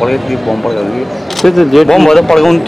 पड्केको थियो बम पड्काएको थियो त्यही त डेट बम भएर पड्काउनु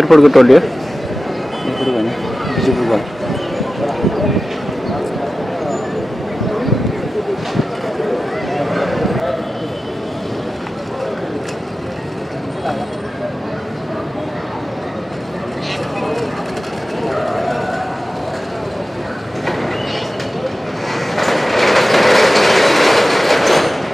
त पड्किँदैन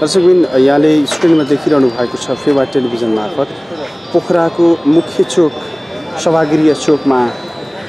दर्शकबिन यहाँले स्क्रिनमा देखिरहनु भएको छ फेवा टेलिभिजन मार्फत पोखराको मुख्य चोक सभागृह चोकमा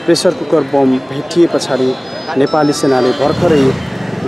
प्रेसर कुकर बम भेटिए पछाडि नेपाली सेनाले भर्खरै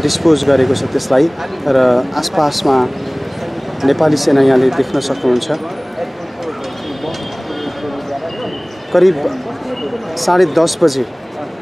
डिस्पोज गरेको छ त्यसलाई र आसपासमा नेपाली सेना यहाँले देख्न सक्नुहुन्छ। करिब साढे दस बजे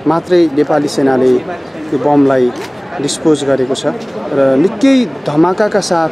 मात्रै नेपाली सेनाले यो बमलाई डिस्पोज गरेको छ र निकै धमाकाका साथ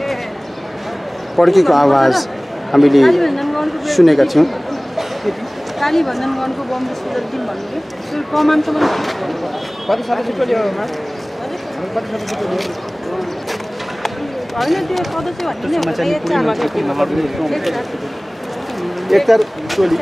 पड्केको आवाज हामीले सुनेका थियौँ एकतार टोली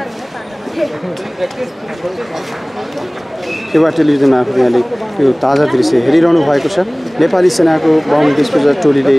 सेवा टेलिभिजन मार्फत यहाँले यो ताजा दृश्य हेरिरहनु भएको छ। नेपाली सेनाको बम डिस्पोजर टोलीले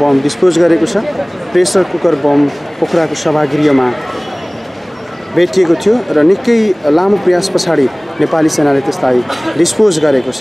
बम डिस्पोज गरेको छ। प्रेसर कुकर बम पोखराको सभागृहमा भेटिएको थियो र निकै लामो प्रयास पछाडि नेपाली सेनाले त्यसलाई डिस्पोज गरेको छ।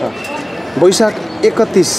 वैशाख एकतिस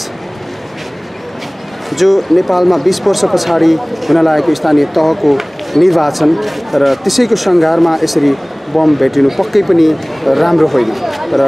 जो नेपालमा बिस वर्ष पछाडि हुन लागेको स्थानीय तहको निर्वाचन र त्यसैको सङ्घारमा यसरी बम भेटिनु पक्कै पनि राम्रो होइन र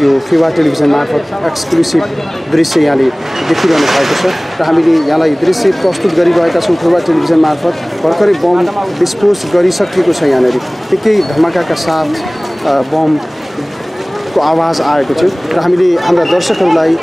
यो फेवा टेलिभिजन मार्फत एक्सक्लुसिभ दृश्य यहाँले देखिरहनु भएको छ र हामीले यहाँलाई दृश्य प्रस्तुत गरिरहेका छौँ फेवा टेलिभिजन मार्फत। भर्खरै बम डिस्पोज गरिसकिएको छ यहाँनिर। निकै धमाकाका साथ अ, बमको आवाज आएको थियो र हामीले हाम्रा दर्शकहरूलाई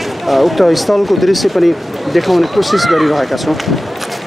उक्त स्थलको दृश्य पनि देखाउने कोसिस गरिरहेका छौँ।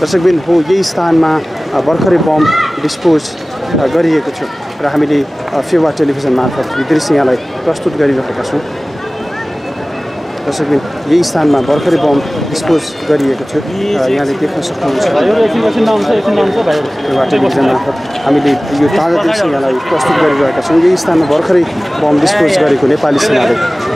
दर्शकबिन हो यही स्थानमा भर्खरै बम डिस्पोज गरिएको थियो र हामीले फेवा टेलिभिजन मार्फत दृश्य यहाँलाई प्रस्तुत गरिरहेका छौँ। दर्शकबिन यही स्थानमा भर्खरै बम डिस्पोज गरिएको थियो। यहाँले देख्न सक्नुहुन्छ। फेवा टेलिभिजन मार्फत हामीले यो ताजा यहाँलाई प्रस्तुत गरिरहेका छौँ। यही स्थानमा भर्खरै बम डिस्पोज गरेको नेपाली सेनाले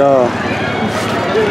र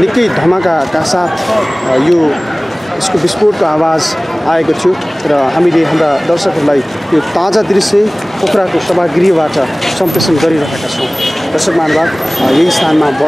निकै धमाकाका साथ यो यसको विस्फोटको आवाज आएको थियो र हामीले हाम्रा दर्शकहरूलाई यो ताजा दृश्य पोखराको सभागृहबाट सम्प्रेषण गरिरहेका छौँ दर्शक महानुभाव यही स्थानमा ब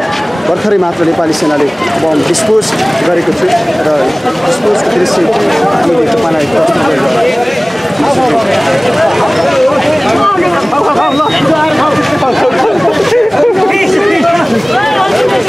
भर्खरै मात्र नेपाली सेनाले बम डिस्पोज गरेको थियो र डिस्पोजको दृश्य हामीले तपाईँलाई प्रस्तुत गरिरहेका छौँ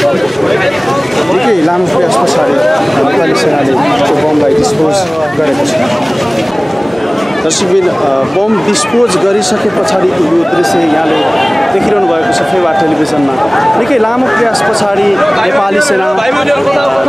निकै लामो प्रयास पछाडि नेपाली सेनाले त्यो बमलाई डिस्पोज गरेको छ अ, बम डिस्पोज गरिसके पछाडिको यो दृश्य यहाँले देखिरहनु भएको छ फेवा टेलिभिजनमा। निकै लामो प्रयास पछाडि नेपाली सेना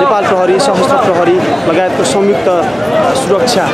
नेपाल प्रहरी सशस्त्र प्रहरी लगायतको संयुक्त सुरक्षा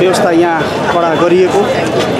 व्यवस्था यहाँ कडा गरिएको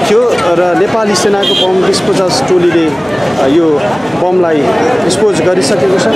थियो र नेपाली सेनाको बम डिस्पोजर्स टोलीले यो बमलाई डिस्पोज गरिसकेको छ।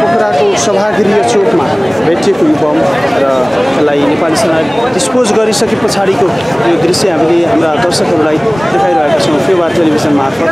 पोखराको सभागृह चोकमा भेटिएको यो बम र यसलाई नेपाली सेना डिस्पोज गरिसके पछाडिको यो दृश्य हामीले हाम्रा दर्शकहरूलाई देखाइरहेका छौँ। फेवा टेलिभिजन मार्फत।